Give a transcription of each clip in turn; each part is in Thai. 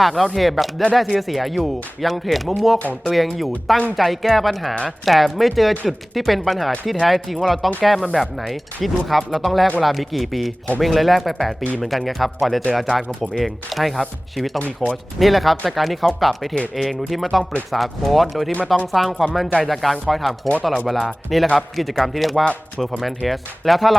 หากเราเทรดแบบได้ได้เสียเสียอยู่ ยังเทรดมั่วๆของตัวเองอยู่ตั้งใจแก้ปัญหา แต่ไม่เจอจุดที่เป็นปัญหาที่แท้จริงว่าเราต้องแก้มันแบบไหน คิดดูครับ เราต้องแลกเวลาไปกี่ปี ผมเองเลยแลกไป 8 ปีเหมือนกันไงครับ ก่อนจะเจออาจารย์ของผมเองใช่ครับชีวิตต้องมีโค้ชนี่แหละครับจากการที่เขากลับไปเทรดเองโดยที่ไม่ต้องปรึกษาโค้ชโดยที่ไม่ต้องสร้างความมั่นใจจากการคอยถามโค้ชตลอดเวลานี่แหละครับกิจกรรมที่เรียกว่า performance test แล้วถ้าเ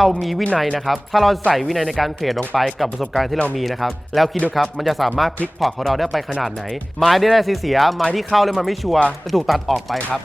รามีวินัยนะครับถ้าเราใส่วินัยในการเทรดลงไปกับประสบการณ์ที่เรามีนะครับแล้วคิดดูครับมันจะสามารถพลิกพอร์ตของเราได้ไปขนาดไหน ไม้ได้ได้เสียไม้ที่เข้าแล้วมันไม่ชัวร์จะถูกตัดออกไปครับ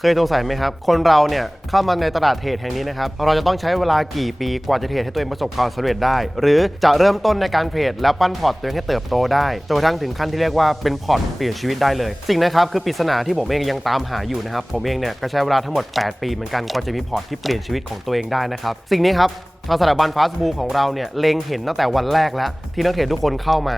เคยสงสัยไหมครับ คนเราเนี่ยเข้ามาในตลาดเทรดแห่งนี้นะครับ เราจะต้องใช้เวลากี่ปีกว่าจะเทรดให้ตัวเองประสบความสำเร็จได้ หรือจะเริ่มต้นในการเทรดแล้วปั้นพอร์ตตัวเองให้เติบโตได้จนกระทั่งถึงขั้นที่เรียกว่าเป็นพอร์ตเปลี่ยนชีวิตได้เลย สิ่งนะครับคือปริศนาที่ผมเองยังตามหาอยู่นะครับ ผมเองเนี่ยก็ใช้เวลาทั้งหมด 8 ปีเหมือนกันกว่าจะมีพอร์ตที่เปลี่ยนชีวิตของตัวเองได้นะครับ สิ่งนี้ครับ ทางสถาบันฟาสบูของเราเนี่ยเล็งเห็นตั้งแต่วันแรกแล้ว ที่นักเทรดทุกคนเข้ามา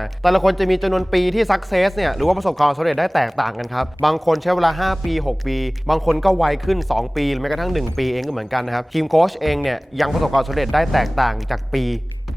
แต่ละคนจะมีจำนวนปีที่สักเซสเนี่ยหรือว่าประสบความสำเร็จได้แตกต่างกันครับ บางคนใช้เวลา 5 ปี 6 ปี บางคนก็ไวขึ้น 2 ปีหรือแม้กระทั่ง 1 ปีเองก็เหมือนกันนะครับทีมโค้ชเองเนี่ยยังประสบความสำเร็จได้แตกต่างจากปี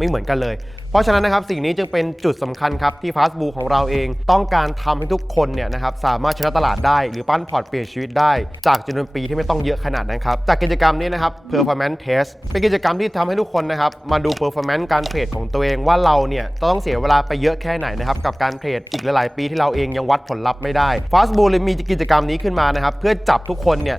ไม่เหมือนกันเลย เพราะฉะนั้นนะครับสิ่งนี้จึงเป็นจุดสำคัญครับที่ฟาสบูของเราเอง ต้องการทำให้ทุกคนเนี่ยนะครับสามารถชนะตลาดได้ หรือปั้นพอร์ตเปลี่ยนชีวิตได้ จากจำนวนปีที่ไม่ต้องเยอะขนาดนั้นครับจากกิจกรรมนี้นะครับ performance test เป็นกิจกรรมที่ทำให้ทุกคนนะครับมาดู performance การเทรดของตัวเองว่าเราเนี่ยต้องเสียเวลาไปเยอะแค่ไหนนะครับกับการเทรดอีกหลายๆ ปีที่เราเองยังวัดผลลัพธ์ไม่ได้ fast b u l l เลยมีกิจกรรมนี้ขึ้นมานะครับเพื่อจับทุกคนเนี่ย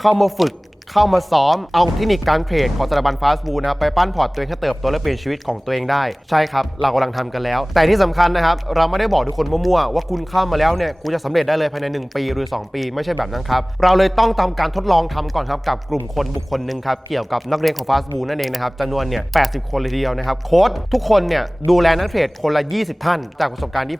เข้ามาฝึก เข้ามาซ้อมเอาเทคนิคการเทรดของสถาบันฟาสต์บูนะครับไปปั้นพอร์ตตัวเองให้เติบโตและเปลี่ยนชีวิตของตัวเองได้ใช่ครับ เรากำลังทำกันแล้ว แต่ที่สำคัญนะครับ เราไม่ได้บอกทุกคนมั่วๆ ว่าคุณเข้ามาแล้วเนี่ยคุณจะสำเร็จได้เลยภายใน 1 ปีหรือ 2 ปี ไม่ใช่แบบนั้นครับเราเลยต้องทำการทดลองทำก่อนครับกับกลุ่มคนบุคคลหนึ่งครับเกี่ยวกับนักเรียนของฟาสต์บูนั่นเองนะครับจำนวนเนี่ย80 คนเลยทีเดียวนะครับโค้ดทุกคนเนี่ยดูแลนักเทรดคนละ 20 ท่าน จากประสบการณ์ที่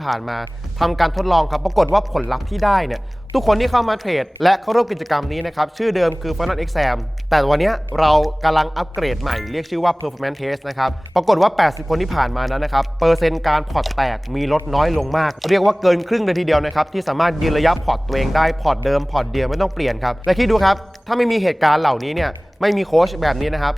ผ่านมาทำการทดลองครับปรากฏว่าผลลัพธ์ที่ได้เนี่ย ทุกคนที่เข้ามาเทรด และเข้าร่วมกิจกรรมนี้นะครับ ชื่อเดิมคือ Final Exam แต่วันนี้เรากำลังอัปเกรดใหม่ เรียกชื่อว่า Performance Test นะครับ ปรากฏว่า 80 คนที่ผ่านมานั้นนะครับ เปอร์เซ็นต์การพอร์ตแตกมีลดน้อยลงมาก เรียกว่าเกินครึ่งเลยทีเดียวนะครับ ที่สามารถยืนระยะพอร์ตตัวเองได้พอร์ตเดิมพอร์ตเดียวไม่ต้องเปลี่ยนครับและคิดดูครับถ้าไม่มีเหตุการณ์เหล่านี้เนี่ยไม่มีโค้ชแบบนี้นะครับ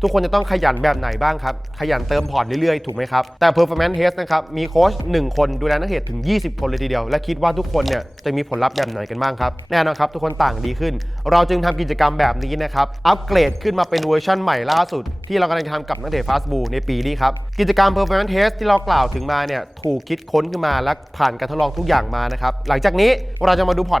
ทุกคนจะต้องขยันแบบไหนบ้างครับ ขยันเติมพอร์ตเรื่อยๆ ถูกไหมครับ แต่ performance test นะครับ มีโค้ช1คนดูแลนักเทรดถึง 20 คนเลยทีเดียว และคิดว่าทุกคนเนี่ยจะมีผลลัพธ์แบบไหนกันบ้างครับ แน่นอนครับ ทุกคนต่างดีขึ้น เราจึงทำกิจกรรมแบบนี้นะครับ อัปเกรดขึ้นมาเป็นเวอร์ชันใหม่ล่าสุด ที่เรากำลังจะทำกับนักเทรดฟาสบูในปีนี้ครับ กิจกรรม performance test ที่เรากล่าวถึงมาเนี่ยถูกคิดค้นขึ้นมาและผ่านการทดลองทุกอย่างมานะครับ หลังจากนี้เราจะมาดูพอร์ต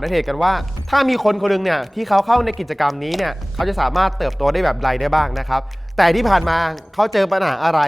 นักเทรดกันว่า ถ้ามีคนคนหนึงเนี่ยที่เขาเข้าในกิจกรรมนี้เนี่ยเขาจะสามารถเติบโตได้แบบไรได้บ้างนะครับแต่ที่ผ่านมาเขาเจอปัญหาอะไร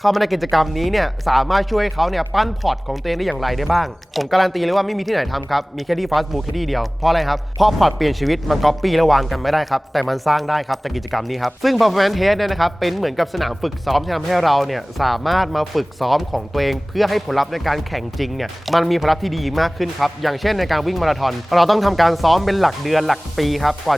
เข้ามาในกิจกรรมนี้เนี่ยสามารถช่วยเขาเนี่ยปั้นพอร์ตของตัวเองได้อย่างไรได้บ้าง ผมการันตีเลยว่าไม่มีที่ไหนทำครับ มีแค่ที่ฟาสบูแค่ที่เดียว เพราะอะไรครับ เพราะพอร์ตเปลี่ยนชีวิตมันก๊อปปี้และวางกันไม่ได้ครับ แต่มันสร้างได้ครับจากกิจกรรมนี้ครับ ซึ่ง performance test เนี่ยนะครับเป็นเหมือนกับสนามฝึกซ้อมที่ทำให้เราเนี่ยสามารถมาฝึกซ้อมของตัวเอง เพื่อให้ผลลัพธ์ในการแข่งจริงเนี่ยมันมีผลลัพธ์ที่ดีมากขึ้นครับอย่างเช่นในการวิ่งมาราธอนเราต้องทำการซ้อมเป็นหลักเดือนหลักปีครับกว่า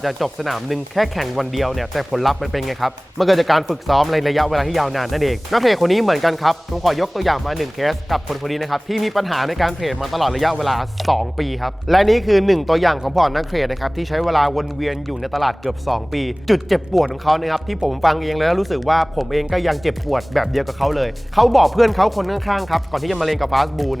จะจบสนามหนึ่งแค่แข่งวันเดียวเนี่ยแต่ผลลัพธ์มันเป็นไงครับมันเกิดจากการฝึกซ้อมในระยะเวลาที่ยาวนานนั่นเองนักเทรดคนนี้เหมือนกันครับ ผมขอยกตัวอย่างมา 1 เคสกับคนคนนี้นะครับ ที่มีปัญหาในการเทรดมาตลอดระยะเวลา 2 ปีครับ และนี่คือ 1 ตัวอย่างของพอร์ตนักเทรดนะครับ ที่ใช้เวลาวนเวียนอยู่ในตลาดเกือบ 2 ปี จุดเจ็บปวดของเขานะครับ ที่ผมฟังเองแล้วรู้สึกว่าผมเองก็ยังเจ็บปวดแบบเดียวกับเขาเลย เขาบอกเพื่อนเขาคนข้างๆครับก่อนที่จะมาเรียนกับฟาสบูเ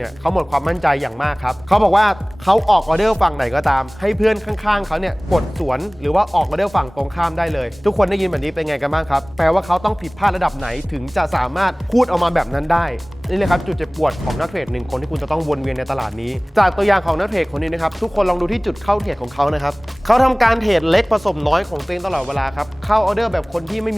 นี่ยเขาหมดความมั่นใจอย่างมากครับเขาบอกว่าเขาออกออเดอร์ฝั่งไหนก็ตาม ให้เพื่อนข้างๆเขาเนี่ยกดสวนหรือว่าออกออเดอร์ฝั่งตรงข้ามได้เลย ทุกคนได้ยินแบบนี้เป็นไงกันบ้างครับแปลว่าเขาต้องผิดพลาดระดับไหนถึงจะสามารถพูดออกมาแบบนั้นได้นี่เลยครับจุดเจ็บปวดของนักเทรดหนึ่งคนที่คุณจะต้องวนเวียนในตลาดนี้ จากตัวอย่างของนักเทรดคนนี้นะครับทุกคนลองดูที่จุดเข้าเทรดของเขานะครับเขาทำการเทรดเล็กผสมน้อยของตัวเองตลอดเวลาครับเข้าออเดอร์แบบคนที่ไม่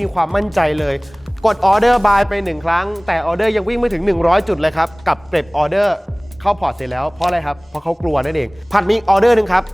มีความมั่นใจเลยกดออเดอร์บายไปหนึ่งครั้ง แต่ออเดอร์ยังวิ่งไม่ถึง 100 จุดเลยครับกับเก็บออเดอร์เข้าพอร์ตเสร็จแล้วเพราะอะไรครับเพราะเขากลัวนั่นเองผัดมีออเดอร์หนึ่งครับ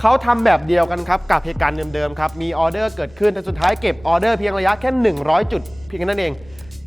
เขาทำแบบเดียวกันครับกับเหตุการณ์เดิมๆครับมีออเดอร์เกิดขึ้นแต่สุดท้ายเก็บออเดอร์เพียงระยะแค่ 100 จุดเพียงนั้นเอง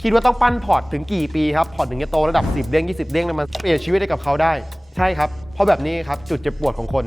คิดว่าต้องปั้นพอร์ตถึงกี่ปีครับพอร์ตถึงจะโตระดับ 10 เด้ง20 เด้งแล้วมันเปลี่ยนชีวิตได้กับเขาได้ ใช่ครับ เพราะแบบนี้ครับจุดเจ็บปวดของคน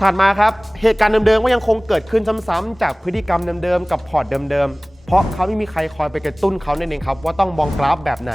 ถัดมาครับเหตุการณ์เดิมๆก็ยังคงเกิดขึ้นซ้ำๆจากพฤติกรรมเดิมๆกับพอร์ตเดิมๆ เพราะเขาไม่มีใครคอยไปกระตุ้นเขานั่นเองครับว่าต้องมองกราฟแบบไหน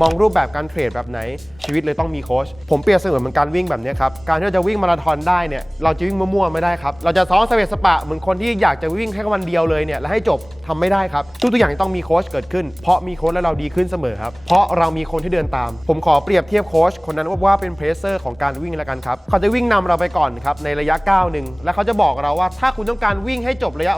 มองรูปแบบการเทรดแบบไหน ชีวิตเลยต้องมีโค้ชผมเปรียบเสมือนเหมือนการวิ่งแบบนี้ครับการที่เราจะวิ่งมาราธอนได้เนี่ยเราจะวิ่งมั่วๆไม่ได้ครับเราจะซ้อมสเปซสปะเหมือนคนที่อยากจะวิ่งแค่วันเดียวเลยเนี่ยแล้วให้จบทำไม่ได้ครับทุกตัวอย่างต้องมีโค้ชเกิดขึ้น เพราะมีโค้ชแล้วเราดีขึ้นเสมอครับเพราะเรามีคนที่เดินตาม ผมขอเปรียบเทียบโค้ชคนนั้นว่าเป็นเพรสเซอร์ของการวิ่งแล้วกันครับเขาจะวิ่งนำเราไปก่อนครับในระยะก้าวหนึ่งแล้วเขาจะบอกเราว่าถ้าคุณต้องการวิ่งให้จบระยะ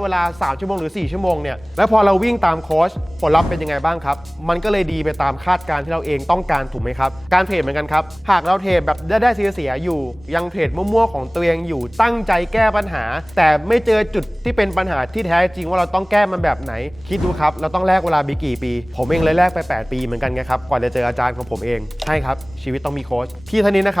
เวลา 3 ชั่วโมงหรือ 4 ชั่วโมงเนี่ยแล้วพอเราราวิ่งตามโค้ชผลลัพธ์เป็นยังไงบ้างครับ มันก็เลยดีไปตามคาดการณ์ที่เราเองต้องการถูกไหมครับ การเทรดเหมือนกันครับ หากเราเทรดแบบได้ได้เสียเสียอยู่ ยังเทรดมั่วๆของตัวเองอยู่ ตั้งใจแก้ปัญหา แต่ไม่เจอจุดที่เป็นปัญหาที่แท้จริงว่าเราต้องแก้มันแบบไหน คิดดูครับ เราต้องแลกเวลาไปกี่ปี ผมเองเลยแลกไป 8 ปีเหมือนกันไงครับ ก่อนจะเจออาจารย์ของผมเอง ใช่ครับ ชีวิตต้องมีโค้ช พี่ท่านนี้นะค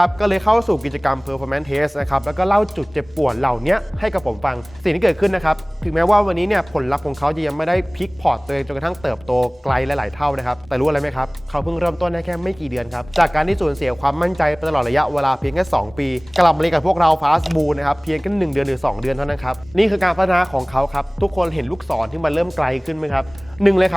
รับ ก็เลยเข้าสู่กิจกรรม performance test นะครับ แล้วก็เล่าจุดเจ็บปวดเหล่านี้ให้กับผมฟัง สิ่งที่เกิดขึ้นนะครับ ถึงแม้ว่าวันนี้เนี่ยผลลัพธ์ของเขาจะยังไม่ได้พลิกพอร์ตตัวเองจนกระทั่งเติบโตไกลหลาย ๆ เท่านะครับ แต่รู้อะไรไหมครับ เขาเพิ่งเริ่มต้นได้แค่ไม่กี่เดือนครับ จากการที่สูญเสียความมั่นใจไปตลอดระยะเวลาเพียงแค่2ปี กลับมาเรียนกับพวกเรา fast b o o นะครับ เพียงแค่1เดือนหรือ 2 เดือนเท่านั้นครับ นี่คือการพัฒนาของเขาครับ ทุกคนเห็นลูกศรที่มันเริ่มไกลขึ้นไหมครับหนึ่งเลยค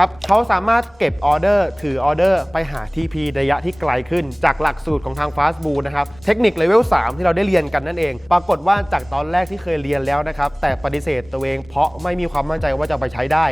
รับ เขาสามารถเก็บออเดอร์ถือออเดอร์ไปหา TP ระยะที่ไกลขึ้น จากหลักสูตรของทาง Fast b o o นะครับ เทคนิคเลเวล3ที่เราได้เรียนกันนั่นเอง ปรากฏว่าจากตอนแรกที่เคยเรียนแล้วนะครับ แต่ปฏิเสธตัวเองเพราะไม่มีความมั่นใจว่าจะไปใช้ได้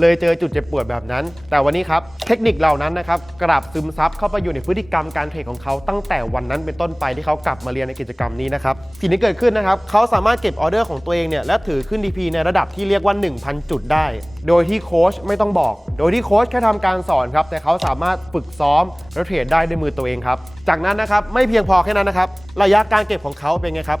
เลยเจอจุดเจ็บปวดแบบนั้น แต่วันนี้ครับเทคนิคเหล่านั้นนะครับกลับซึมซับเข้าไปอยู่ในพฤติกรรมการเทรดของเขาตั้งแต่วันนั้นเป็นต้นไปที่เขากลับมาเรียนในกิจกรรมนี้นะครับสิ่งที่เกิดขึ้นนะครับเขาสามารถเก็บออเดอร์ของตัวเองเนี่ยและถือขึ้น DP ในระดับที่เรียกว่า 1,000 จุดได้ โดยที่โค้ชไม่ต้องบอก โดยที่โค้ชแค่ทำการสอนครับแต่เขาสามารถฝึกซ้อมและเทรดได้ด้วยมือตัวเองครับจากนั้นนะครับไม่เพียงพอแค่นั้นนะครับระยะการเก็บของเขาเป็นไงครับ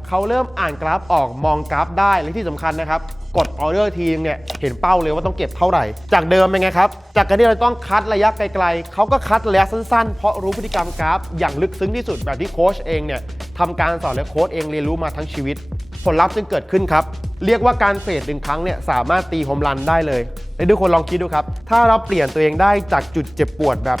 เขาเริ่มอ่านกราฟออกมองกราฟได้และที่สำคัญนะครับ กดออเดอร์ทีนึงเนี่ยเห็นเป้าเลยว่าต้องเก็บเท่าไหร่ จากเดิมเป็นไงครับ จากการที่เราต้องคัดระยะไกลๆเขาก็คัดระยะสั้นๆ เพราะรู้พฤติกรรมกราฟอย่างลึกซึ้งที่สุดแบบที่โค้ชเองเนี่ยทำการสอนและโค้ชเองเรียนรู้มาทั้งชีวิต ผลลัพธ์จึงเกิดขึ้นครับ เรียกว่าการเฟดหนึ่งครั้งเนี่ยสามารถตีโฮมรันได้เลย และทุกคนลองคิดดูครับ ถ้าเราเปลี่ยนตัวเองได้จากจุดเจ็บปวดแบบ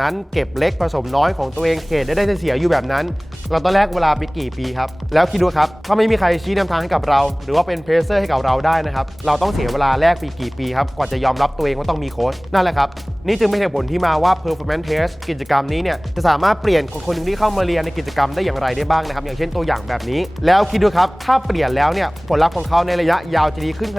นั้น เก็บเล็กผสมน้อยของตัวเองเขตได้ได้เสียอยู่แบบนั้น เราต้องแลกเวลาไปกี่ปีครับ แล้วคิดดูครับ ถ้าไม่มีใครชี้นำทางให้กับเรา หรือว่าเป็นเพรสเซอร์ให้กับเราได้นะครับ เราต้องเสียเวลาแลกปีกี่ปีครับ กว่าจะยอมรับตัวเองว่าต้องมีโค้ช นั่นแหละครับ นี่จึงเป็นเหตุผลที่มาว่า performance test กิจกรรมนี้เนี่ย จะสามารถเปลี่ยนคนคนหนึ่งที่เข้ามาเรียนในกิจกรรมได้อย่างไรได้บ้างนะครับ อย่างเช่นตัวอย่างแบบนี้ แล้วคิดดูครับ ถ้าเปลี่ยนแล้วเนี่ย ผลลัพธ์ของเขาในระยะยาวจะดีขึ้นข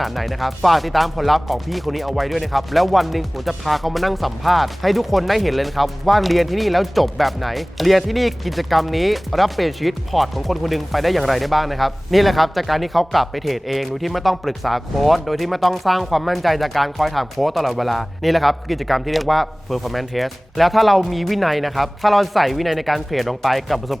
นาดไหนนะครับ ฝากติดตามผลลัพธ์ของพี่คนนี้เอาไว้ด้วยนะครับ แล้ววันหนึ่งผมจะพาเขามานั่งสัมภาษณ์ให้ทุกคนได้เห็นเลยนะครับ ว่าเรียนที่นี่แล้วจบแบบไหน เรียนที่นี่กิจกรรมนี้รับเปลี่ยนชีวิตพอร์ตของคนคนหนึงไปได้อย่างไรได้บ้างนะครับนี่แหละครับจากการที่เขากลับไปเทรดเองโดยที่ไม่ต้องปรึกษาโค้ดโดยที่ไม่ต้องสร้างความมั่นใจจากการคอยถามโค้ดตลอดเวลานี่แหละครับกิจกรรมที่เรียกว่า performance test แล้วถ้าเรามีวินัยนะครับถ้าเราใส่วินัยในการเทรดลงไปกับประสบ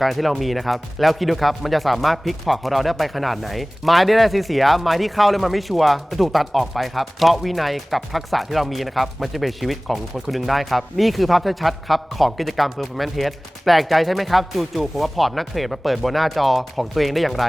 การณ์ที่เรามีนะครับแล้วคิดดูครับมันจะสามารถพลิกพอร์ตของเราได้ไปขนาดไหนไม้ได้ได้เสียไม้ที่เข้าแล้วมันไม่ชัวร์จะถูกตัดออกไปครับเพราะวินัยกับทักกษะที่เรามีนะครับมันจะเป็นชีวิตของคนคนหนึงได้ครับ นี่คือภาพชัดๆครับของกิจกรรม performance test แปลกใจใช่ไหมครับ จู่ๆผมว่าพอร์ตนักเทรดมาเปิดบนหน้าจอของตัวเองได้อย่างไร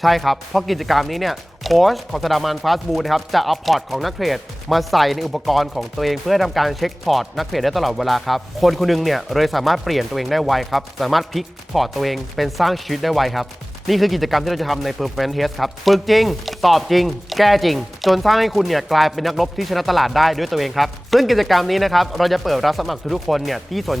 ใช่ครับ เพราะกิจกรรมนี้เนี่ยโค้ชของสดามันฟาสบูนะครับจะเอาพอร์ตของนักเทรดมาใส่ในอุปกรณ์ของตัวเอง เพื่อให้ทำการเช็คพอร์ตนักเทรดได้ตลอดเวลาครับ คนคนหนึงเนี่ยเลยสามารถเปลี่ยนตัวเองได้ไวครับ สามารถพลิกพอร์ตตัวเองเป็นสร้างชีวิตได้ไวครับ นี่คือกิจกรรมที่เราจะทำใน Performance Test ครับ ฝึกจริงสอบจริง แก้จริง จนสร้างให้คุณเนี่ยกลายเป็นนักรบที่ชนะตลาดได้ด้วยตัวเองครับ ซึ่งกิจกรรมนี้นะครับ เราจะเปิดรับสมัครทุกๆคนเนี่ยที่สน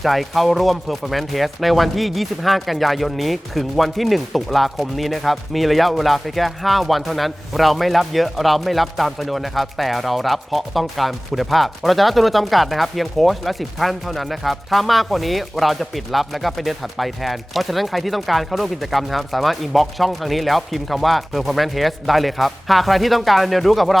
ใจเข้าร่วม Performance Test ในวันที่ 25 กันยายนนี้ ถึงวันที่ 1 ตุลาคมนี้นะครับ มีระยะเวลาเพียงแค่ 5 วันเท่านั้น เราไม่รับเยอะ เราไม่รับตามจำนวนนะครับ แต่เรารับเพราะต้องการคุณภาพ เราจะรับจำนวนจำกัดนะครับ เพียงโค้ชและ 10 ท่านเท่านั้นนะครับ ถ้ามากกว่านี้เราจะปิดรับแล้วก็ไปเดือนถัดไปแทน เพราะฉะนั้นใครที่ต้องการเข้าร่วมกิจกรรมนะครับสามารถ inbox ช่องทางนี้แล้วพิมพ์คำว่า performance test ได้เลยครับ หากใครที่ต้องการเรียนรู้กับพวกเร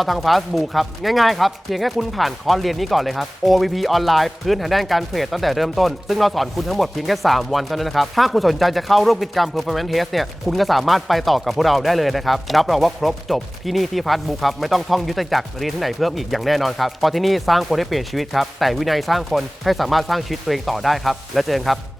าทาง Fast b o o ครับ ง่ายๆครับ เพียงแค่คุณผ่านคอร์สเรียนนี้ก่อนเลยครับ OVP ออนไลน์พื้นฐานด้านการเทรดตั้งแต่เริ่มต้น ซึ่งเราสอนคุณทั้งหมดเพียงแค่ 3 วันเท่านั้นนะครับ ถ้าคุณสนใจจะเข้าร่วมกิจกรรม performance test เนี่ยคุณก็สามารถไปต่อกับพวกเราได้เลยนะครับรับรองว่าครบจบที่นี่ที่ Fast b o o ครับไม่ต้องท่องยุทธจักรเรียนที่ไหนเพิ่มอีกอย่างแน่นอนครับเพราะที่นี่สร้างคนให้เปลี่ยนชีวิตครับแต่วินัยสร้างคนให้สามารถสร้างชีวิตตัวเองต่อได้ครับแล้วเจอกันครับ